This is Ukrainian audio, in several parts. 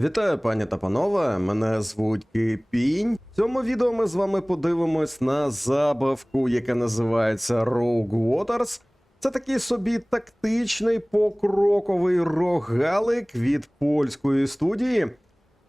Вітаю, пані та панове. Мене звуть Кипінь. В цьому відео ми з вами подивимось на забавку, яка називається Rogue Waters. Це такий собі тактичний покроковий рогалик від польської студії.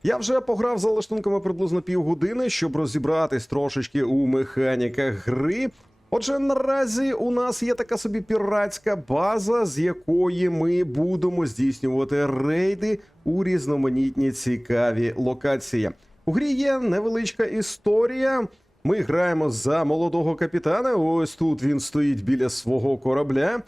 Я вже пограв за лаштунками приблизно півгодини, щоб розібратись трошечки у механіках гри. Отже, наразі у нас є така собі піратська база, з якої ми будемо здійснювати рейди у різноманітні цікаві локації. У грі є невеличка історія. Ми граємо за молодого капітана. Ось тут він стоїть біля свого корабля.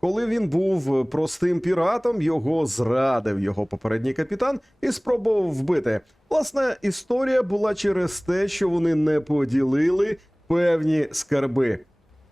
Коли він був простим піратом, його зрадив його попередній капітан і спробував вбити. Власне, історія була через те, що вони не поділили певні скарби.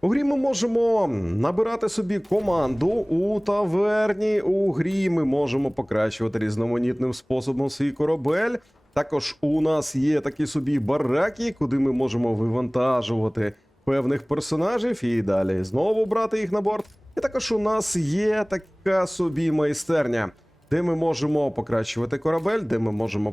У грі ми можемо набирати собі команду у таверні. У грі ми можемо покращувати різноманітним способом свій корабель. Також у нас є такі собі бараки, куди ми можемо вивантажувати певних персонажів і далі знову брати їх на борт. І також у нас є така собі майстерня, де ми можемо покращувати корабель, де ми можемо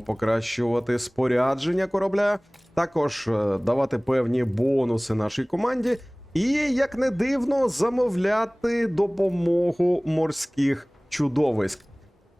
покращувати спорядження корабля, також е, давати певні бонуси нашій команді. І, як не дивно, замовляти допомогу морських чудовиськ.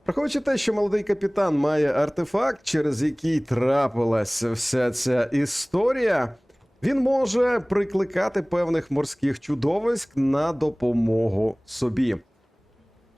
Враховуючи те, що молодий капітан має артефакт, через який трапилась вся ця історія, він може прикликати певних морських чудовиськ на допомогу собі.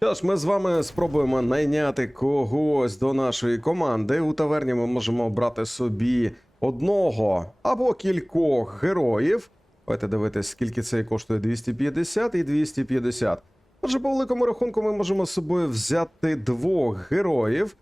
Що ж, ми з вами спробуємо найняти когось до нашої команди. У таверні ми можемо обрати собі одного або кількох героїв. Давайте дивитись, скільки це коштує 250 і 250. Отже, по великому рахунку ми можемо з собою взяти двох героїв.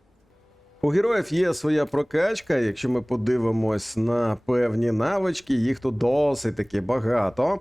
У героїв є своя прокачка. Якщо ми подивимось на певні навички, їх тут досить таки багато.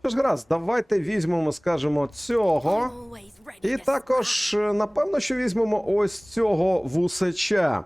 Що ж, гаразд, давайте візьмемо, скажімо, цього. І також, е, напевно, що візьмемо ось цього вусача.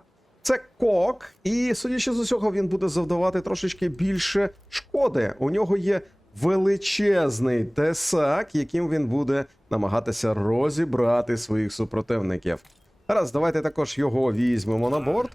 Це кок, і судячи з усього, він буде завдавати трошечки більше шкоди. У нього є величезний тесак, яким він буде намагатися розібрати своїх супротивників. Гаразд, давайте також його візьмемо на борт.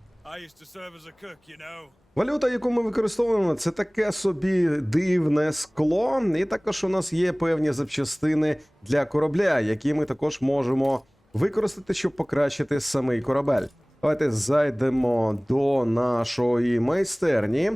Валюта, яку ми використовуємо, це таке собі дивне скло, і також у нас є певні запчастини для корабля, які ми також можемо використати, щоб покращити самий корабель. Давайте зайдемо до нашої майстерні.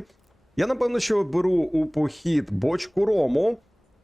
Я напевно, що беру у похід бочку рому.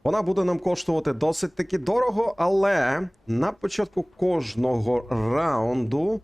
Вона буде нам коштувати досить таки дорого, але на початку кожного раунду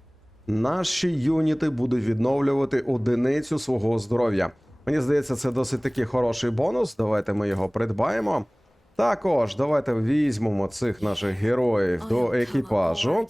наші юніти будуть відновлювати одиницю свого здоров'я. Мені здається, це досить таки хороший бонус. Давайте ми його придбаємо. Також давайте візьмемо цих наших героїв до екіпажу.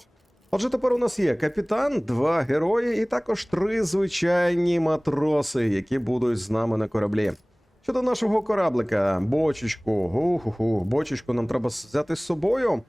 Отже, тепер у нас є капітан, два герої і також три звичайні матроси, які будуть з нами на кораблі. Щодо нашого кораблика, бочечку, гу-ху-ху, бочечку нам треба взяти з собою.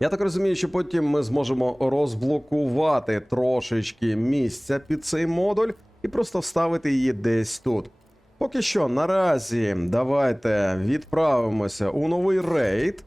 Я так розумію, що потім ми зможемо розблокувати трошечки місця під цей модуль і просто вставити її десь тут. Поки що, наразі давайте відправимося у новий рейд.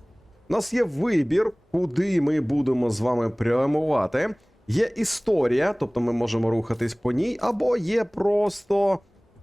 У нас є вибір, куди ми будемо з вами прямувати. Є історія, тобто ми можемо рухатись по ній, або є просто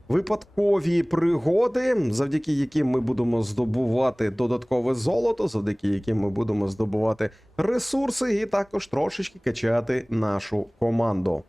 випадкові пригоди, завдяки яким ми будемо здобувати додаткове золото, завдяки яким ми будемо здобувати ресурси і також трошечки качати нашу команду.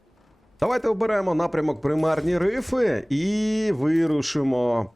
Давайте оберемо напрямок примарні рифи і вирушимо.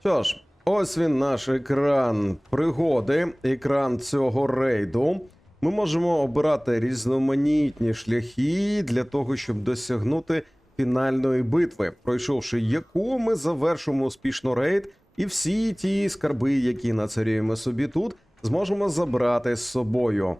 Що ж, ось він наш екран пригоди, екран цього рейду. Ми можемо обирати різноманітні шляхи для того, щоб досягнути фінальної битви, пройшовши яку ми завершимо успішно рейд, і всі ті скарби, які нацарюємо собі тут, зможемо забрати з собою.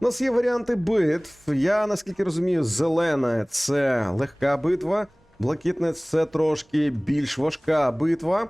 У нас є варіанти битв. Я наскільки розумію, зелена це легка битва, блакитне це трошки більш важка битва.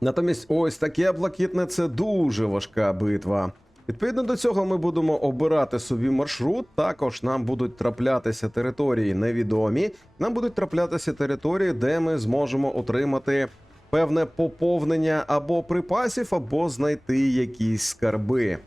Натомість, ось таке блакитне це дуже важка битва. Відповідно до цього, ми будемо обирати собі маршрут. Також нам будуть траплятися території невідомі. Нам будуть траплятися території, де ми зможемо отримати певне поповнення або припасів, або знайти якісь скарби.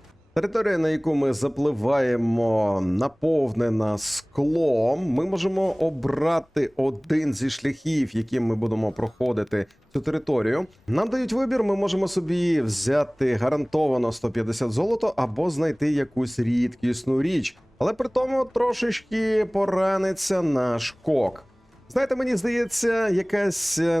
Територія, на яку ми запливаємо, наповнена склом. Ми можемо обрати один зі шляхів, яким ми будемо проходити цю територію. Нам дають вибір, ми можемо собі взяти гарантовано 150 золото або знайти якусь рідкісну річ. Але при тому трошечки пораниться наш кок. Знаєте, мені здається, якась е,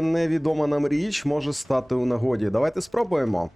невідома нам річ може стати у нагоді. Давайте спробуємо.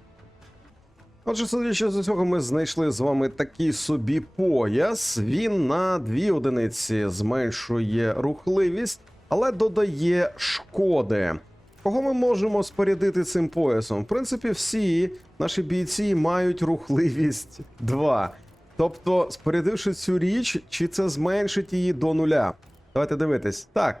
Отже, судячи з усього, ми знайшли з вами такий собі пояс. Він на дві одиниці зменшує рухливість, але додає шкоди. Кого ми можемо спорядити цим поясом? В принципі, всі наші бійці мають рухливість 2. Тобто, спорядивши цю річ, чи це зменшить її до нуля? Давайте дивитись. Так.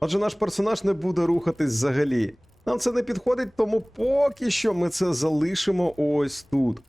Отже, наш персонаж не буде рухатись взагалі. Нам це не підходить, тому поки що ми це залишимо ось тут.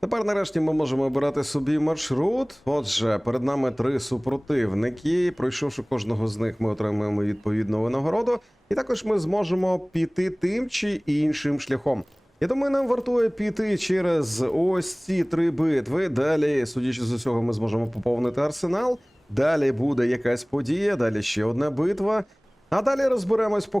Тепер нарешті ми можемо обирати собі маршрут. Отже, перед нами три супротивники. Пройшовши кожного з них, ми отримаємо відповідну винагороду. І також ми зможемо піти тим чи іншим шляхом. Я думаю, нам вартує піти через ось ці три битви. Далі, судячи з усього, ми зможемо поповнити арсенал. Далі буде якась подія, далі ще одна битва. А далі розберемось по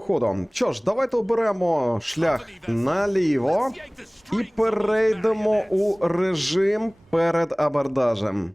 ходу. Що ж, давайте оберемо шлях наліво і перейдемо у режим перед абордажем.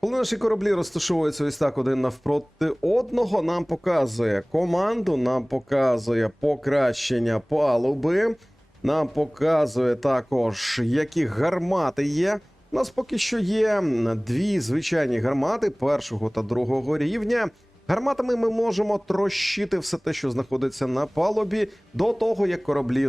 Коли наші кораблі розташовуються ось так один навпроти одного, нам показує команду, нам показує покращення палуби, нам показує також, які гармати є. У нас поки що є дві звичайні гармати першого та другого рівня. Гарматами ми можемо трощити все те, що знаходиться на палубі, до того як кораблі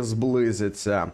зблизяться.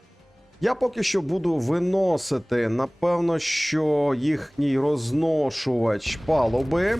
Я поки що буду виносити, напевно, що їхній розношувач палуби.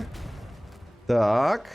Так.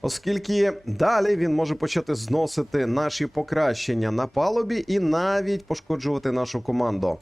Оскільки далі він може почати зносити наші покращення на палубі і навіть пошкоджувати нашу команду.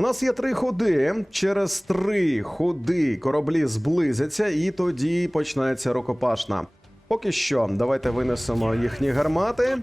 У нас є три ходи. Через три ходи кораблі зблизяться, і тоді почнеться рукопашна. Поки що, давайте винесемо їхні гармати.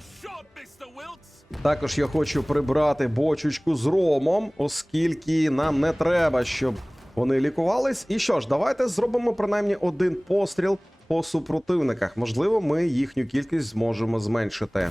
Також я хочу прибрати бочечку з ромом, оскільки нам не треба, щоб вони лікувались. І що ж, давайте зробимо принаймні один постріл по супротивниках. Можливо, ми їхню кількість зможемо зменшити.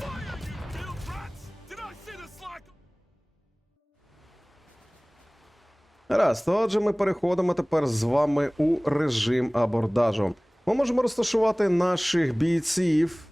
Раз, то отже, ми переходимо тепер з вами у режим абордажу. Ми можемо розташувати наших бійців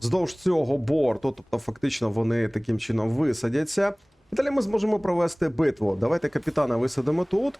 вздовж цього борту, тобто фактично вони таким чином висадяться. І далі ми зможемо провести битву. Давайте капітана висадимо тут.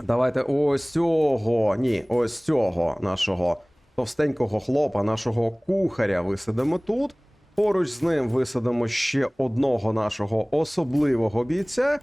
Давайте ось цього. Ні, ось цього нашого товстенького хлопа, нашого кухаря висадимо тут. Поруч з ним висадимо ще одного нашого особливого бійця.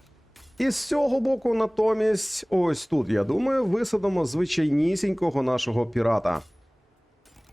І з цього боку, натомість, ось тут, я думаю, висадимо звичайнісінького нашого пірата.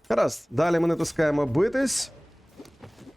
Раз, далі ми натискаємо битись.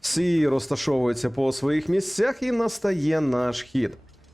Всі розташовуються по своїх місцях і настає наш хід.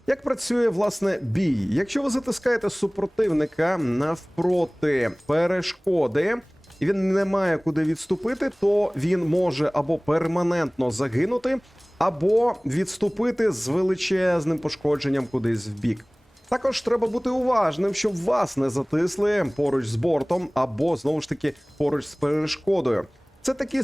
Як працює власне бій? Якщо ви затискаєте супротивника навпроти перешкоди, і він не має куди відступити, то він може або перманентно загинути, або відступити з величезним пошкодженням кудись в бік. Також треба бути уважним, щоб вас не затисли поруч з бортом, або знову ж таки поруч з перешкодою. Це такі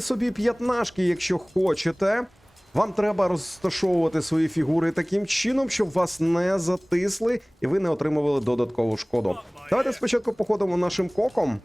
собі п'ятнашки, якщо хочете. Вам треба розташовувати свої фігури таким чином, щоб вас не затисли і ви не отримували додаткову шкоду. Давайте спочатку походимо нашим коком.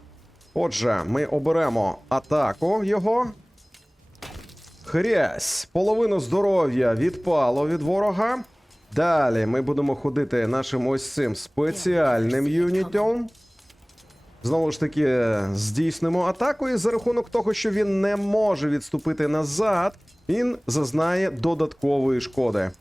Отже, ми оберемо атаку його. Хрясь. Половину здоров'я відпало від ворога. Далі ми будемо ходити нашим ось цим спеціальним юнітом. Знову ж таки, здійснимо атаку, і за рахунок того, що він не може відступити назад, він зазнає додаткової шкоди.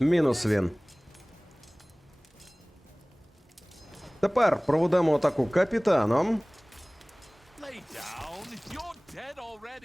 Мінус він. Тепер проведемо атаку капітаном.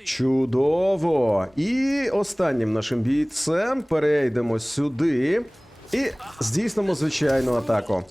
Чудово! І останнім нашим бійцем перейдемо сюди і здійснимо звичайну атаку.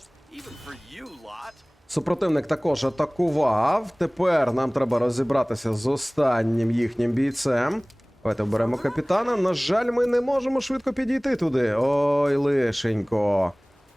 Супротивник також атакував. Тепер нам треба розібратися з останнім їхнім бійцем. Давайте оберемо капітана. На жаль, ми не можемо швидко підійти туди. Ой, лишенько.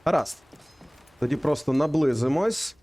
Гаразд. Тоді просто наблизимось.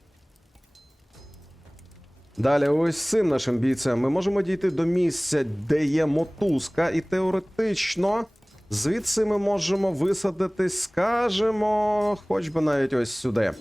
Далі, ось цим нашим бійцем ми можемо дійти до місця, де є мотузка, і теоретично звідси ми можемо висадитись, скажемо, хоч би навіть ось сюди.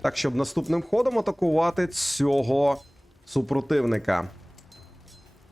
Так, щоб наступним ходом атакувати цього супротивника.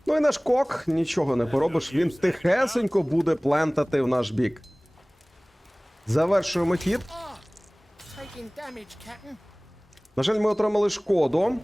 Ну і наш кок, нічого не поробиш, він тихесенько буде плентати в наш бік. Завершуємо хід. На жаль, ми отримали шкоду.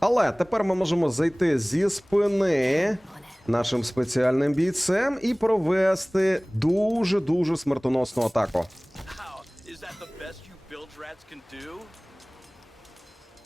Але тепер ми можемо зайти зі спини нашим спеціальним бійцем і провести дуже-дуже смертоносну атаку.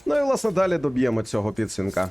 Ну і власне далі доб'ємо цього підсвінка.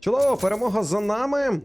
Чудово, перемога за нами.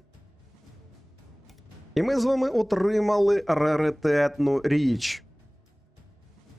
І ми з вами отримали раритетну річ.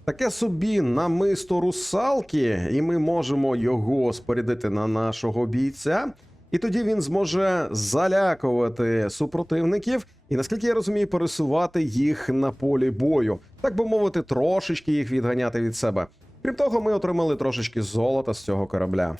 Таке собі намисто русалки, і ми можемо його спорядити на нашого бійця. І тоді він зможе залякувати супротивників, і наскільки я розумію, пересувати їх на полі бою, так би мовити, трошечки їх відганяти від себе. Крім того, ми отримали трошечки золота з цього корабля.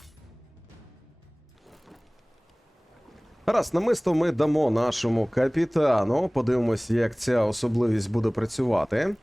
Раз, намисто ми дамо нашому капітану. Подивимось, як ця особливість буде працювати.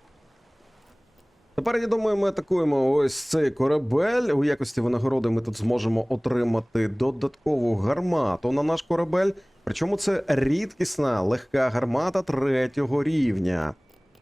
Тепер, я думаю, ми атакуємо ось цей корабель. У якості винагороди ми тут зможемо отримати додаткову гармату на наш корабель. Причому це рідкісна легка гармата третього рівня.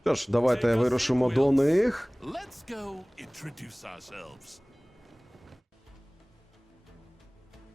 Що ж, давайте вирушимо до них.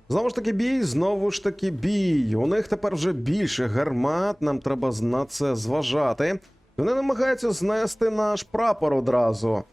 Знову ж таки, бій, знову ж таки, бій. У них тепер вже більше гармат, нам треба на це зважати. Вони намагаються знести наш прапор одразу.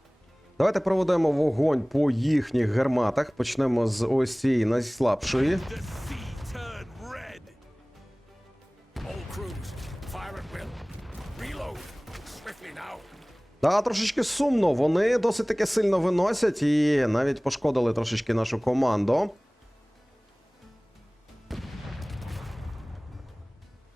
Давайте проведемо вогонь по їхніх гарматах. Почнемо з ось цієї найслабшої. Та трошечки сумно. Вони досить таки сильно виносять і навіть пошкодили трошечки нашу команду.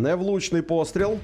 Невлучний постріл.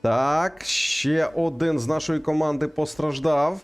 Так, ще один з нашої команди постраждав.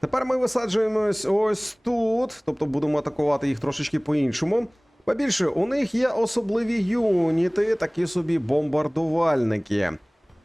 Тепер ми висаджуємось ось тут, тобто будемо атакувати їх трошечки по-іншому. Побільше, у них є особливі юніти, такі собі бомбардувальники.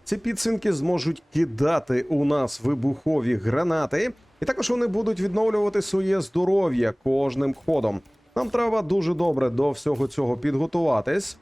Ці підсвінки зможуть кидати у нас вибухові гранати, і також вони будуть відновлювати своє здоров'я кожним ходом. Нам треба дуже добре до всього цього підготуватись.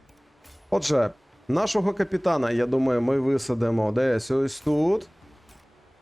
Отже, нашого капітана, я думаю, ми висадимо десь ось тут.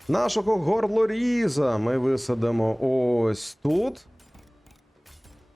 Нашого горлоріза ми висадимо ось тут.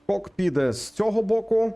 Кок піде з цього боку.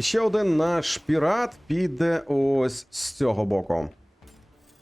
Ще один наш пірат піде ось з цього боку.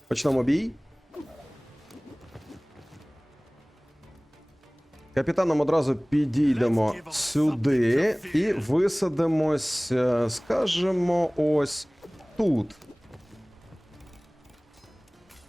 Почнемо бій. Капітаном одразу підійдемо сюди і висадимось, е, скажімо, ось тут.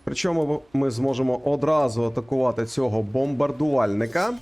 Причому ми зможемо одразу атакувати цього бомбардувальника.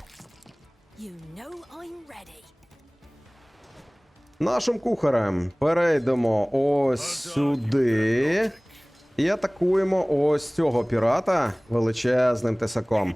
Нашим кухарем перейдемо ось сюди. І атакуємо ось цього пірата величезним тесаком.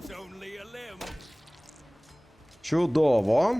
Чудово.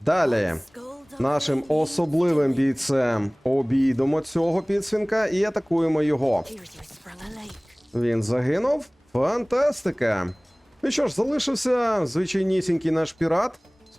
Далі. Нашим особливим бійцем обійдемо цього підсвінка і атакуємо його. Він загинув. Фантастика! Ну що ж, залишився звичайнісінький наш пірат.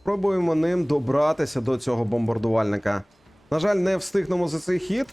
Спробуємо ним добратися до цього бомбардувальника. На жаль, не встигнемо за цей хід,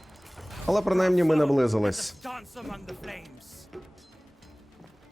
але принаймні ми наблизились.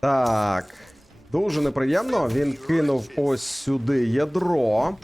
Так. Дуже неприємно. Він кинув ось сюди ядро.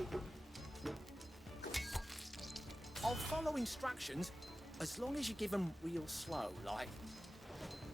As long as you give them real slow, like.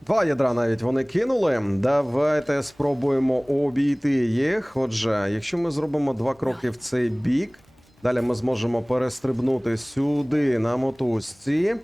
Два ядра навіть вони кинули. Давайте спробуємо обійти їх. Отже, якщо ми зробимо два кроки в цей бік, Далі ми зможемо перестрибнути сюди на мотузці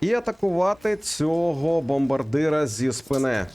і атакувати цього бомбардира зі спини.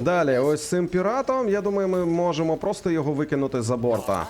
Далі, ось цим піратом, я думаю, ми можемо просто його викинути за борта.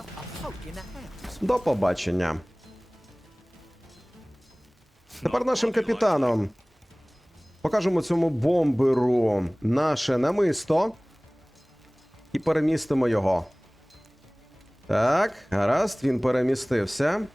До побачення. Тепер нашим капітаном. Покажемо цьому бомберу наше намисто. І перемістимо його. Так, гаразд, він перемістився.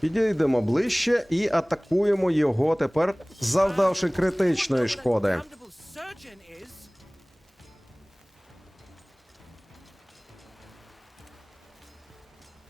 Підійдемо ближче і атакуємо його тепер, завдавши критичної шкоди.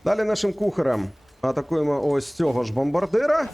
Далі нашим кухарем атакуємо ось цього ж бомбардира.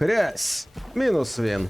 Хрясь! Мінус він.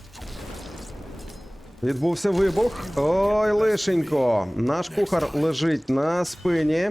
Відбувся вибух. Ой, лишенько. Наш кухар лежить на спині.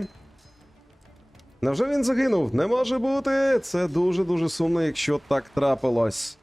Невже він загинув? Не може бути. Це дуже-дуже сумно, якщо так трапилось.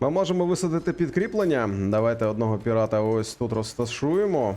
Ми можемо висадити підкріплення. Давайте одного пірата ось тут розташуємо.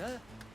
I'm.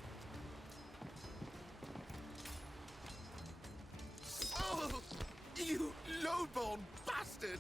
Bastard!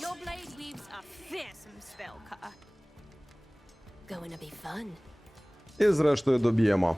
Your blade weaves a fearsome spell cutter. Going to be fun. І зрештою доб'ємо.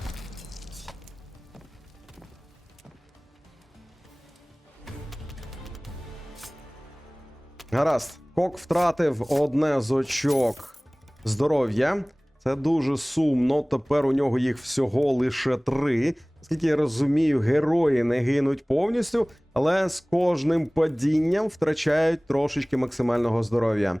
Гаразд. Кок втратив одне з очок здоров'я. Це дуже сумно. Тепер у нього їх всього лише три. Скільки я розумію, герої не гинуть повністю, але з кожним падінням втрачають трошечки максимального здоров'я.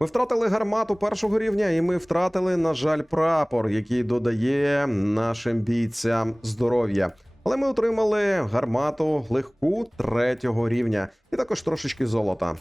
Ми втратили гармату першого рівня, і ми втратили, на жаль, прапор, який додає нашим бійцям здоров'я. Але ми отримали гармату легку третього рівня і також трошечки золота.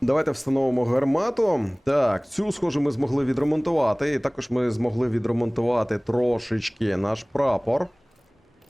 Давайте встановимо гармату. Так, цю, схоже, ми змогли відремонтувати. І також ми змогли відремонтувати трошечки наш прапор.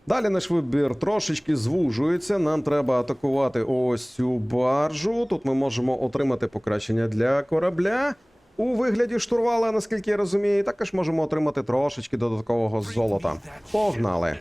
Далі наш вибір трошечки звужується. Нам треба атакувати ось цю баржу. Тут ми можемо отримати покращення для корабля у вигляді штурвала, наскільки я розумію. І також можемо отримати трошечки додаткового золота. Погнали!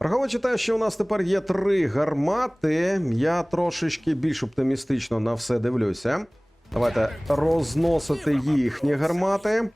Враховуючи те, що у нас тепер є три гармати, я трошечки більш оптимістично на все дивлюся. Давайте розносити їхні гармати.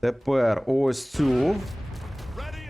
Тепер ось цю.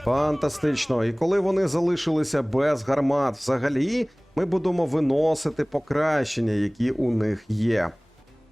Фантастично. І коли вони залишилися без гармат взагалі, ми будемо виносити покращення, які у них є.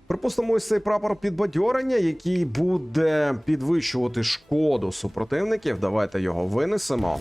Припустимо, ось цей прапор підбадьорення, який буде підвищувати шкоду супротивників. Давайте його винесемо.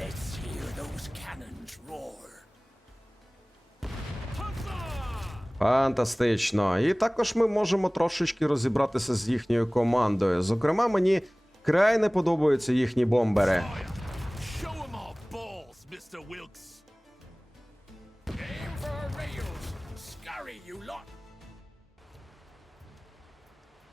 Фантастично. І також ми можемо трошечки розібратися з їхньою командою. Зокрема, мені край не подобаються їхні бомбери.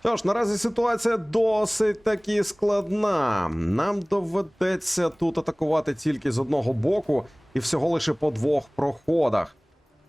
Що ж, наразі ситуація досить таки складна. Нам доведеться тут атакувати тільки з одного боку і всього лише по двох проходах.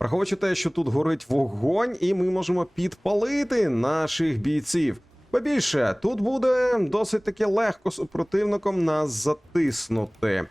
Враховуючи те, що тут горить вогонь, і ми можемо підпалити наших бійців. Побільше, тут буде досить таки легко супротивником нас затиснути.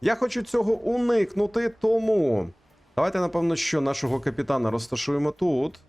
Я хочу цього уникнути, тому давайте, напевно, що нашого капітана розташуємо тут.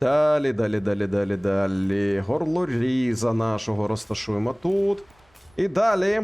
Далі, далі, далі, далі, далі. Горлоріза нашого розташуємо тут. І далі,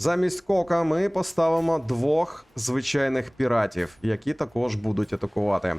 замість кока, ми поставимо двох звичайних піратів, які також будуть атакувати.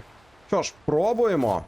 Що ж, пробуємо.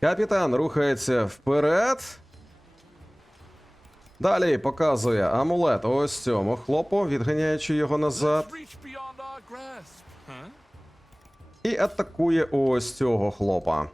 Капітан рухається вперед. Далі показує амулет ось цьому хлопу, відганяючи його назад. І атакує ось цього хлопа.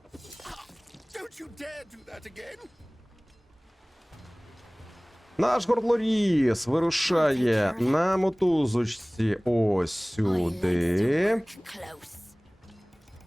Наш горлоріз вирушає на мотузочці ось сюди.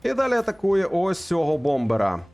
І далі атакує ось цього бомбера.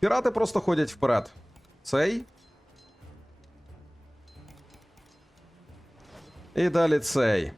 Пірати просто ходять вперед. Цей. І далі цей.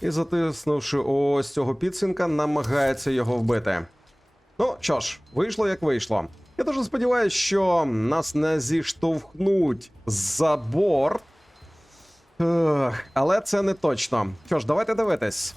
І затиснувши ось цього підсинка, намагається його вбити. Ну що ж, вийшло як вийшло. Я дуже сподіваюся, що нас не зіштовхнуть за борт. Ех, але це не точно. Що ж, давайте дивитись.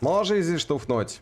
Може і зіштовхнуть.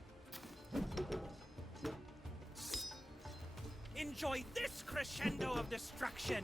Enjoy this crescendo of destruction.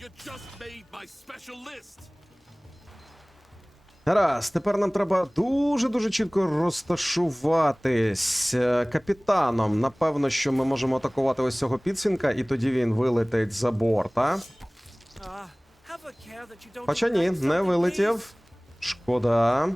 You just made my special list. Раз, тепер нам треба дуже-дуже чітко розташуватись е, капітаном. Напевно, що ми можемо атакувати ось цього підсвінка, і тоді він вилетить за борта. Хоча ні, не вилетів. Шкода.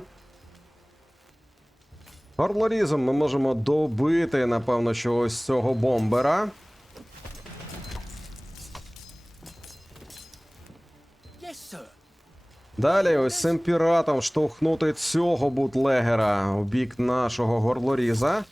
Горлорізом ми можемо добити, напевно, що ось цього бомбера. Далі ось цим піратом штовхнути цього бутлегера у бік нашого горлоріза.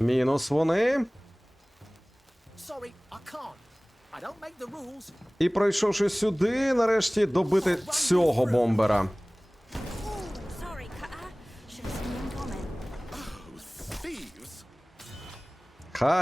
Мінус вони. І пройшовши сюди, нарешті добити цього бомбера.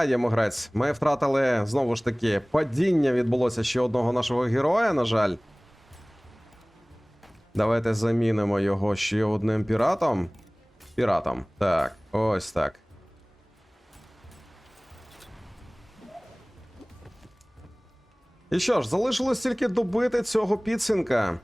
Йому грець. Ми втратили знову ж таки падіння відбулося ще одного нашого героя, на жаль. Давайте замінимо його ще одним піратом. Піратом. Так, ось так. І що ж, залишилось тільки добити цього підсинка.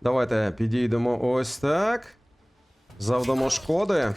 Давайте підійдемо ось так. Завдамо шкоди.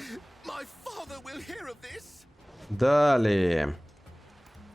Далі.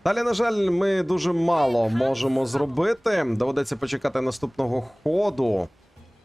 Далі, на жаль, ми дуже мало можемо зробити. Доведеться почекати наступного ходу,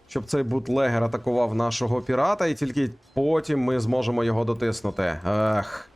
щоб цей бутлегер атакував нашого пірата, і тільки потім ми зможемо його дотиснути. Ех.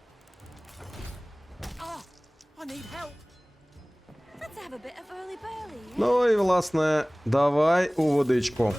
Ah? Ну і власне, давай у водичку.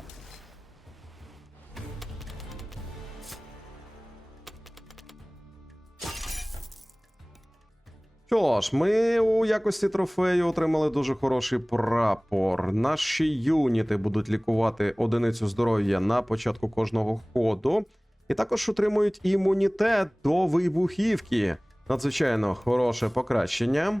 Що ж, ми у якості трофею отримали дуже хороший прапор. Наші юніти будуть лікувати одиницю здоров'я на початку кожного ходу. І також отримують імунітет до вибухівки. Надзвичайно хороше покращення.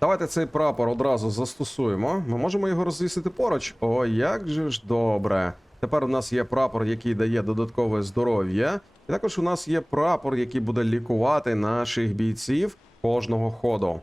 Давайте цей прапор одразу застосуємо. Ми можемо його розвісити поруч. О, як же ж добре. Тепер у нас є прапор, який дає додаткове здоров'я. І також у нас є прапор, який буде лікувати наших бійців кожного ходу.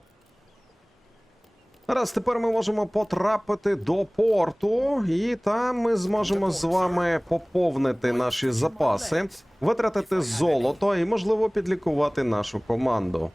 Раз, тепер ми можемо потрапити до порту, і там ми зможемо з вами поповнити наші запаси, витратити золото і, можливо, підлікувати нашу команду.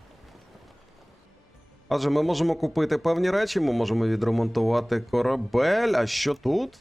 Адже ми можемо купити певні речі, ми можемо відремонтувати корабель. А що тут?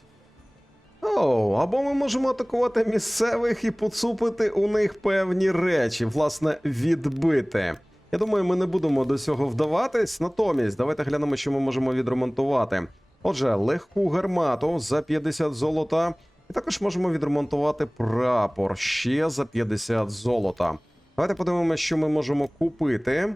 О, або ми можемо атакувати місцевих і поцупити у них певні речі, власне, відбити. Я думаю, ми не будемо до цього вдаватись. Натомість, давайте глянемо, що ми можемо відремонтувати. Отже, легку гармату за 50 золота. І також можемо відремонтувати прапор ще за 50 золота. Давайте подивимося, що ми можемо купити.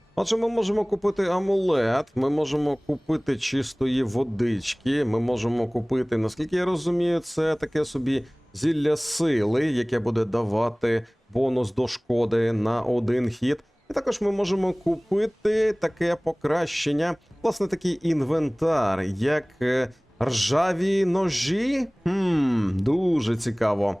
Отже, ми можемо купити амулет, ми можемо купити чистої водички, ми можемо купити, наскільки я розумію, це таке собі зілля сили, яке буде давати бонус до шкоди на один хід. І також ми можемо купити таке покращення, власне, такий інвентар, як е, ржаві ножі. Хм, дуже цікаво.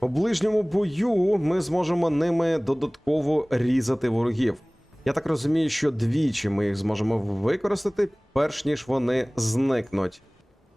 У ближньому бою ми зможемо ними додатково різати ворогів. Я так розумію, що двічі ми їх зможемо використати, перш ніж вони зникнуть.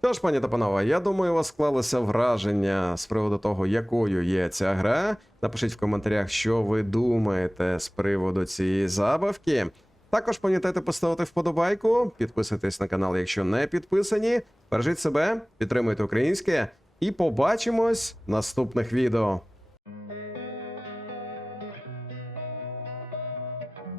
Тож, пані та панове, я думаю, у вас склалося враження з приводу того, якою є ця гра. Напишіть в коментарях, що ви думаєте з приводу цієї забавки. Також пам'ятайте поставити вподобайку, підписуйтесь на канал, якщо не підписані. Бережіть себе, підтримуйте українське і побачимось в наступних відео.